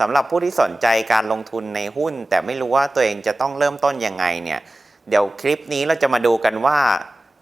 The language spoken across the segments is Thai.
สำหรับผู้ที่สนใจการลงทุนในหุ้น แต่ไม่รู้ว่าตัวเองจะต้องเริ่มต้นยังไงเนี่ยเดี๋ยวคลิปนี้เราจะมาดูกันว่า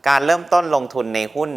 การเริ่มต้นลงทุนในหุ้น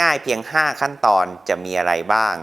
ง่าย ๆ เพียง 5 ขั้นตอนจะมีอะไรบ้าง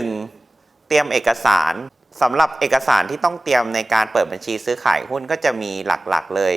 1. เตรียมเอกสารสำหรับเอกสารที่ต้องเตรียมในการเปิดบัญชีซื้อขายหุ้นก็จะมีหลักๆเลย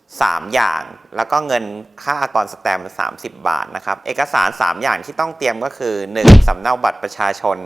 3 อย่าง แล้วก็เงินค่าอากรสแตมป์30 บาทนะครับ เอกสาร 3 อย่างที่ต้องเตรียมก็คือ 1. สำเนาบัตรประชาชน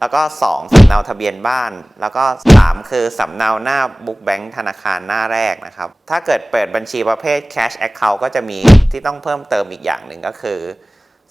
แล้วก็ 2. สำเนาทะเบียนบ้าน แล้วก็ 3 คือสำเนาหน้าบุ๊กแบงค์ธนาคารหน้าแรกนะครับ ถ้าเกิดเปิดบัญชีประเภท cash account ก็จะมีที่ต้องเพิ่มเติมอีกอย่างหนึ่งก็คือ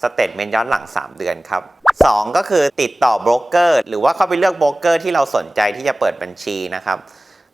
สเต t เมนต์ย้อนหลัง 3 เดือนครับ 2 ก็คือติดต่อโบรกเกอร์หรือว่าเข้าไปเลือกโบรกเกอร์ที่เราสนใจที่จะเปิดบัญชีนะครับ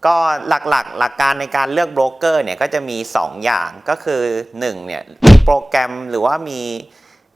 ก็หลักๆหลักการในการเลือกโบรกเกอร์เนี่ยก็จะมี 2 อย่างก็คือ1เนี่ยมีโปรแกรมหรือว่ามี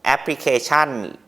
แอปพลิเคชัน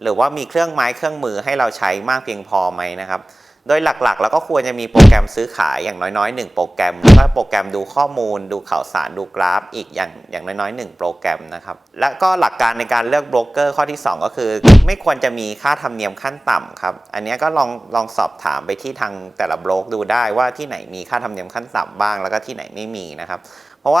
หรือว่ามีเครื่องไม้เครื่องมือให้เราใช้มากเพียงพอไหมนะครับ โดยหลักๆ แล้วก็ควรจะมีโปรแกรมซื้อขายอย่างน้อยๆ 1 โปรแกรมแล้วก็โปรแกรมดูข้อมูล ดูข่าวสารดูกราฟ อีกอย่างอย่างน้อยๆ 1 โปรแกรมนะครับ และก็หลักการในการเลือกโบรกเกอร์ข้อที่ 2 ก็คือ ไม่ควรจะมีค่าธรรมเนียมขั้นต่ำครับ อันนี้ก็ลองลองสอบถามไปที่ทางแต่ละโบรกดูได้ว่าที่ไหนมีค่าธรรมเนียมขั้นต่ำบ้าง แล้วก็ที่ไหนไม่มีนะครับเพราะว่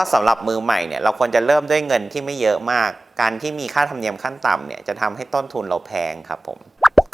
าสำหรับมือใหม่เนี่ยเราควรจะเริ่มด้วยเงินที่ไม่เยอะมาก การที่มีค่าธรรมเนียมขั้นต่ำเนี่ยจะทำให้ต้นทุนเราแพงครับผม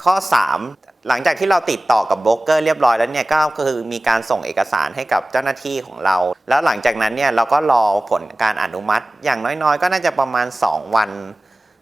ข้อ 3 หลังจากที่เราติดต่อกับโบรกเกอร์เรียบร้อยแล้วเนี่ยก็คือมีการส่งเอกสารให้กับเจ้าหน้าที่ของเรา แล้วหลังจากนั้นเนี่ยเราก็รอผลการอนุมัติ อย่างน้อยๆ ก็น่าจะประมาณ 2 วัน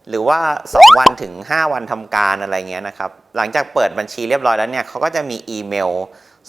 หรือว่า 2 วันถึง 5 วันทำการอะไรเงี้ยนะครับ หลังจากเปิดบัญชีเรียบร้อยแล้วเนี่ยเขาก็จะมีอีเมล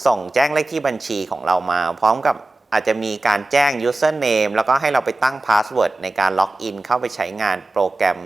ส่งแจ้งเลขที่บัญชีของเรามา พร้อมกับอาจจะมีการแจ้ง username แล้วก็ให้เราไปตั้ง password ในการล็อกอินเข้าไปใช้งานโปรแกรม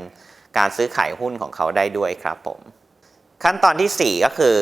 การซื้อขายหุ้นของเขาได้ด้วยครับผม ขั้นตอนทีสี่ 4 ก็คือ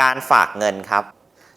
การฝากเงินครับ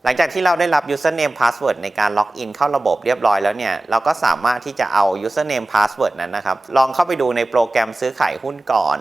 หลังจากที่เราได้รับ username password ในการล็อกอินเข้าระบบเรียบร้อยแล้วเนี่ย เราก็สามารถที่จะเอา username password นั้นนะครับ ลองเข้าไปดูในโปรแกรมซื้อขายหุ้นก่อน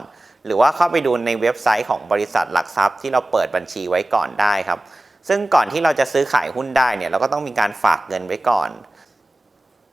หรือว่าเข้าไปดูในเว็บไซต์ของบริษัทหลักทรัพย์ที่เราเปิดบัญชีไว้ก่อนได้ครับ ซึ่งก่อนที่เราจะซื้อขายหุ้นได้เนี่ย เราก็ต้องมีการฝากเงินไว้ก่อน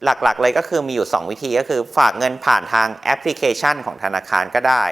หลักๆเลยก็คือมีอยู่ 2 วิธีก็คือ ฝากเงินผ่านทางแอปพลิเคชันของธนาคารก็ได้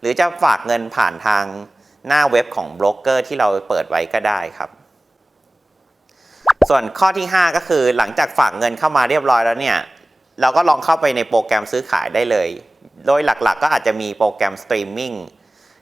หรือจะฝากเงินผ่านทาง หน้าเว็บของโบรกเกอร์ที่เราเปิดไว้ก็ได้ครับ ส่วนข้อที่ 5 ก็คือหลังจากฝากเงินเข้ามาเรียบร้อยแล้วเนี่ย เราก็ลองเข้าไปในโปรแกรมซื้อขายได้เลย โดยหลักๆ ก็อาจจะมีโปรแกรมสตรีมมิ่ง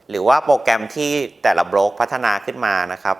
หรือว่าโปรแกรมที่แต่ละโบรกพัฒนาขึ้นมานะครับ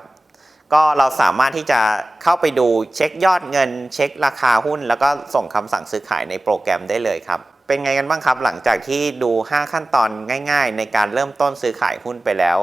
ก็เราสามารถที่จะเข้าไปดูเช็คยอดเงิน เช็คราคาหุ้น แล้วก็ส่งคำสั่งซื้อขายในโปรแกรมได้เลยครับ เป็นไงกันบ้างครับหลังจากที่ดู 5 ขั้นตอนง่าย ๆ ในการเริ่มต้นซื้อขายหุ้นไปแล้ว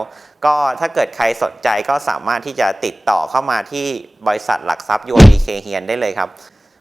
ก็ถ้าเกิดใครสนใจก็สามารถที่จะติดต่อเข้ามาที่บริษัทหลักทรัพย์ UOB เฮียนได้เลยครับ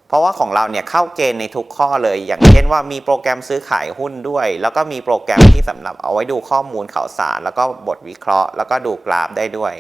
เพราะว่าของเราเนี่ยเข้าเกณฑ์ในทุกข้อเลย อย่างเช่นว่ามีโปรแกรมซื้อขายหุ้นด้วย แล้วก็มีโปรแกรมที่สำหรับเอาไว้ดูข้อมูลข่าวสาร แล้วก็บทวิเคราะห์ แล้วก็ดูกราฟได้ด้วย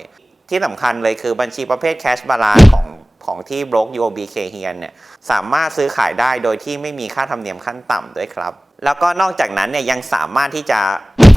ที่สำคัญเลยคือบัญชีประเภท cash balance ของ ของที่บล็อก UOB เคเฮียนเนี่ยสามารถซื้อขายได้โดยที่ไม่มีค่าธรรมเนียมขั้นต่ำด้วยครับ แล้วก็นอกจากนั้นเนี่ยยังสามารถที่จะ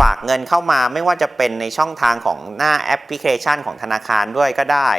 ฝากเงินเข้ามาไม่ว่าจะเป็นในช่องทางของหน้าแอปพลิเคชันของธนาคารด้วยก็ได้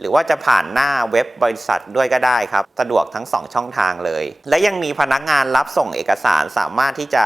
หรือว่าจะผ่านหน้าเว็บบริษัทด้วยก็ได้ครับ สะดวกทั้ง 2 ช่องทางเลย และยังมีพนักงานรับส่งเอกสารสามารถที่จะ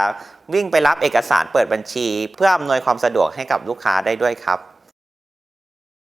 วิ่งไปรับเอกสารเปิดบัญชี เพื่ออำนวยความสะดวกให้กับลูกค้าได้ด้วยครับ